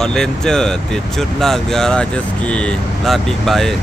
อร์เรนเจอร์ติดชุดลากเรือลากเจ็ตสกีลากบิ๊กไบค์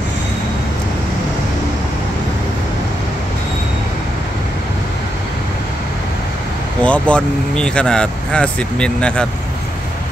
หัวบอลมีขนาด 50 มิลนะครับ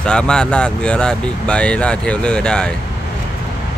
สามารถลากเรือลากบิ๊กไบค์ลาก trailer ได้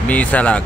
มีสลัก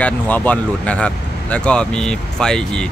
กันหัวบอลหลุดนะครับ แล้วก็มีไฟอีก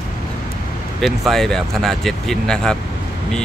เป็นไฟแบบขนาด 7 pin นะครับ มี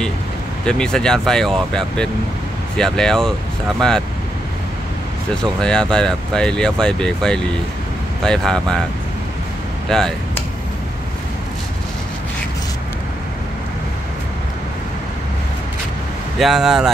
จะมีสัญญาณไฟออกแบบเป็นเสียบแล้วสามารถ จะส่งสัญญาณไฟแบบไฟเลี้ยวไฟเบรกไฟหลีไฟพามาได้ยางอะไร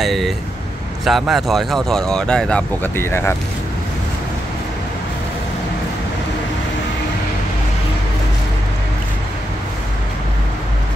สามารถถอดเข้าถอดออกได้ตามปกตินะครับ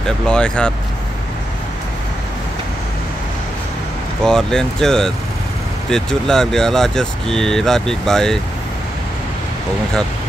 เรียบร้อยครับฟอร์ดเรนเจอร์ ติดชุดลางเรือลาดเจสกีลาดบิ๊กไบค์ผมครับ